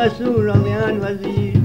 مسؤول يا الوزير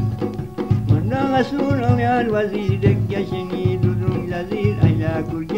مرة مسؤول يا الوزير دق شنيد الوزير ألا كل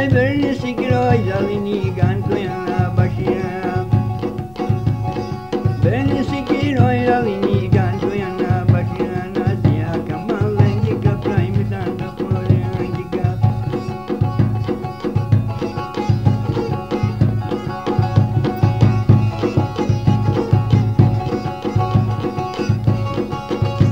bir sikiro zalini gan kuyana başına Ben sikiro zalini gan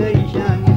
परेशान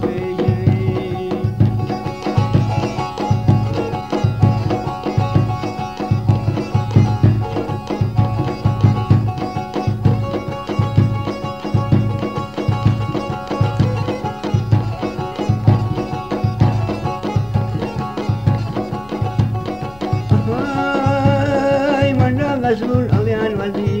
Azul Alian Wazi.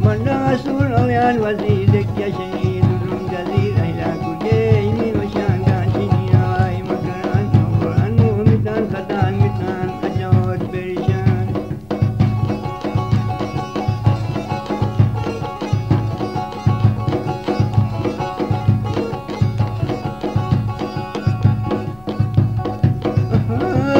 Mana Azul Alian Wazi. Dekya Shayi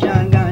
shanga.